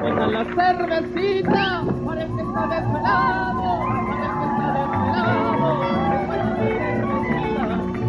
Venga la cervecita, parece que está desvelado, parece que está desvelado.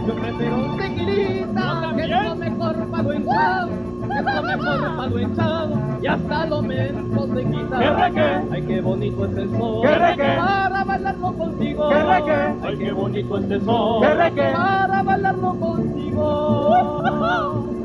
Yo prefiero un tequilita, que es lo mejor para lo hinchado, que es lo mejor para lo hinchado, y hasta lo menos se quita. ¿Qué reque? Ay, qué bonito es el sol. ¿Qué? Para bailarlo contigo. ¿Qué reque? Ay, qué bonito es el sol. ¿Qué? Para bailarlo contigo.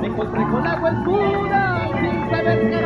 Me encontré con la hueltura, sin saber que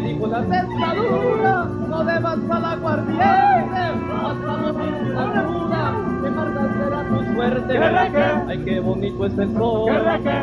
la testadura, no debas a la guardiente, hasta la duda, que marca será tu suerte. Ay, qué bonito es el sol,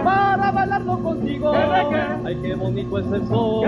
para bailarlo contigo. Ay, qué bonito es el sol,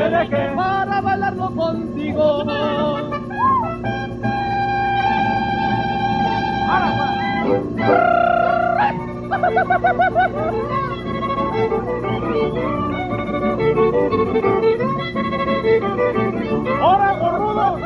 para bailarlo contigo. ¡Ahora, gorrudo!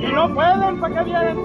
Y no pueden, ¿para qué vienen?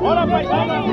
¡Hola, paisana!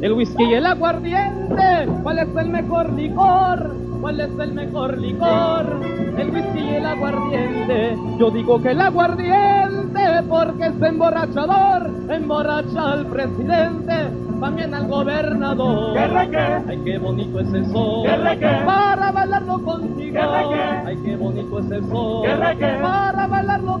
El whisky y el aguardiente, ¿cuál es el mejor licor? ¿Cuál es el mejor licor? El whisky y el aguardiente. Yo digo que el aguardiente porque es emborrachador, emborracha al presidente, también al gobernador. ¿Qué reque? Ay, qué bonito es el sol. ¿Qué reque? Para bailarlo contigo. ¿Qué reque? Ay, qué bonito es el sol. ¿Qué reque? Para bailarlo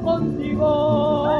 contigo.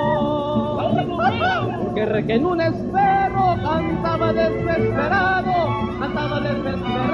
Que reque en un espero cantaba desesperado, cantaba desesperado.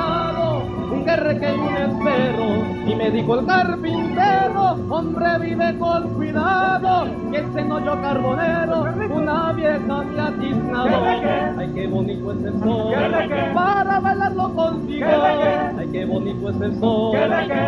Reque en un espero. Y me dijo el carpintero, hombre vive con cuidado, que ese no yo carbonero, una vieja me ha tiznado. Ay, qué bonito es el sol, para bailarlo contigo. Ay, qué bonito es el sol,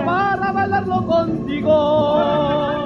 para bailarlo contigo.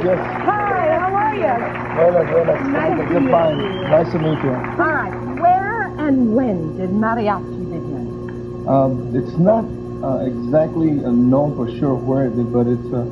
Yes. Hi, how are you? Buenas, buenas. Nice to You're meet fine. you. Nice to meet you. All right. Where and when did mariachi begin? Um, it's not uh, exactly uh, known for sure where it did, but it's, uh,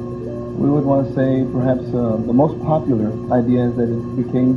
we would want to say perhaps uh, the most popular idea is that it became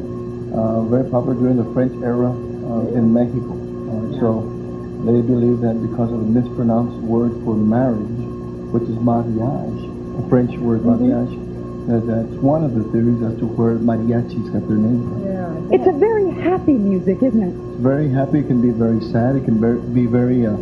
uh, very popular during the French era uh, in Mexico. Uh, So they believe that because of the mispronounced word for marriage, which is mariage, a French word mariage, that that's one of the theories as to where mariachis got their name from. Yeah. It's a very happy music, isn't it? It's very happy, it can be very sad, it can be very uh,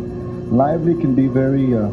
lively, it can be very uh,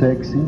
sexy.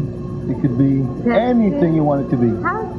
It could be Sexy. anything you want it to be. How's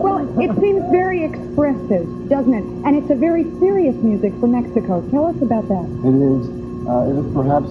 well, it seems very expressive, doesn't it? And it's a very serious music for Mexico. Tell us about that. It is, uh, it is perhaps,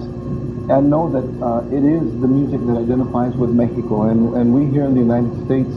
I know that uh, it is the music that identifies with Mexico, and, and we here in the United States,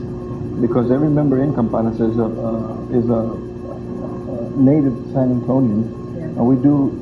because every member in Campanas is a, uh, is a, uh native San Antonian, and we do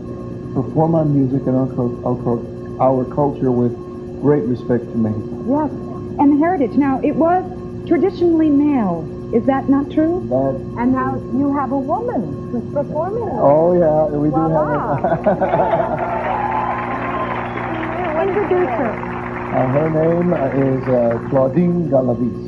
perform our music and our, our, our culture with great respect to Mexico. Yes. And the heritage. Now, it was traditionally male. Is that not true? And now you have a woman who's performing. Oh yeah, we do Voila. have. Introduce her. uh, her name is uh, Claudine Galavis.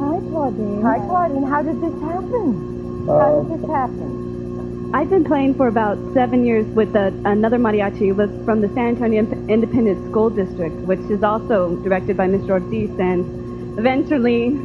Hi, Claudine. Hi, Claudine. How did this happen? How Uh, did this happen? I've been playing for about seven years with a, another mariachi. It was from the San Antonio Independent School District, which is also directed by Mr. Ortiz. And eventually,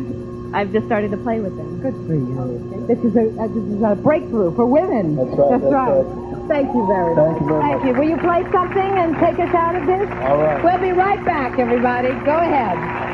I've just started to play with them. Good for you. This is a uh, this is a breakthrough for women. That's right. That's, That's right. Thank you very much. Thank you very Thank much. you. Will you play something and take us out of this? All right. We'll be right back, everybody. Go ahead.